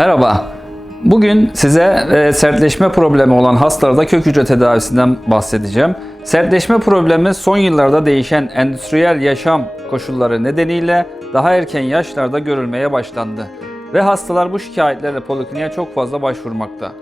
Merhaba. Bugün size e, sertleşme problemi olan hastalarda kök hücre tedavisinden bahsedeceğim. Sertleşme problemi son yıllarda değişen endüstriyel yaşam koşulları nedeniyle daha erken yaşlarda görülmeye başlandı. Ve hastalar bu şikayetlerle polikliniğe çok fazla başvurmakta.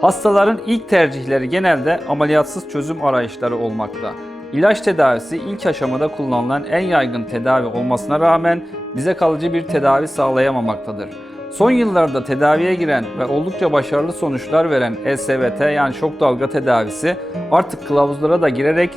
Hastaların ilk tercihleri genelde ameliyatsız çözüm arayışları olmakta. İlaç tedavisi ilk aşamada kullanılan en yaygın tedavi olmasına rağmen bize kalıcı bir tedavi sağlayamamaktadır. Son yıllarda tedaviye giren ve oldukça başarılı sonuçlar veren ESVT yani şok dalga tedavisi artık kılavuzlara da girerek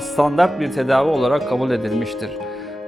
standart bir tedavi olarak kabul edilmiştir.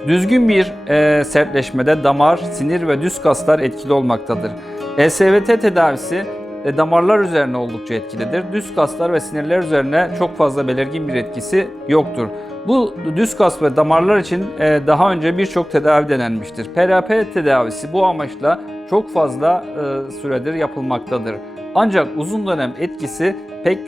Düzgün bir e, sertleşmede damar, sinir ve düz kaslar etkili olmaktadır. ESVT tedavisi e, damarlar üzerine oldukça etkilidir. Düz kaslar ve sinirler üzerine çok fazla belirgin bir etkisi yoktur. Bu düz kas ve damarlar için e, daha önce birçok tedavi denenmiştir. PRP tedavisi bu amaçla çok fazla e, süredir yapılmaktadır. Ancak uzun dönem etkisi pek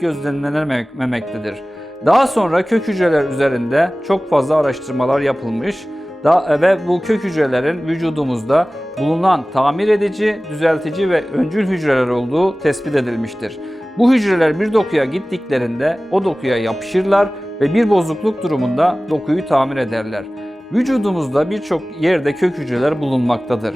gözlemlenememektedir. Daha sonra kök hücreler üzerinde çok fazla araştırmalar yapılmış da, ve bu kök hücrelerin vücudumuzda bulunan tamir edici, düzeltici ve öncül hücreler olduğu tespit edilmiştir. Bu hücreler bir dokuya gittiklerinde o dokuya yapışırlar ve bir bozukluk durumunda dokuyu tamir ederler. Vücudumuzda birçok yerde kök hücreler bulunmaktadır.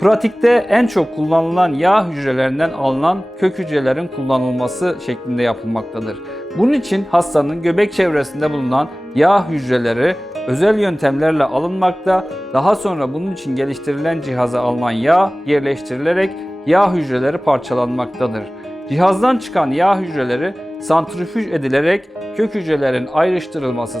Pratikte en çok kullanılan yağ hücrelerinden alınan kök hücrelerin kullanılması şeklinde yapılmaktadır. Bunun için hastanın göbek çevresinde bulunan yağ hücreleri özel yöntemlerle alınmakta, daha sonra bunun için geliştirilen cihaza alınan yağ yerleştirilerek yağ hücreleri parçalanmaktadır. Cihazdan çıkan yağ hücreleri santrifüj edilerek kök hücrelerin ayrıştırılması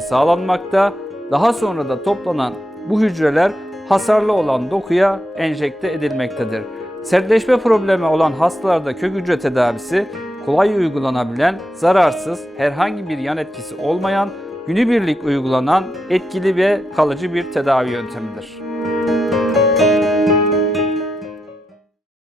sağlanmakta, daha sonra da toplanan bu hücreler hasarlı olan dokuya enjekte edilmektedir. Sertleşme problemi olan hastalarda kök hücre tedavisi kolay uygulanabilen, zararsız, herhangi bir yan etkisi olmayan, günübirlik uygulanan etkili ve kalıcı bir tedavi yöntemidir.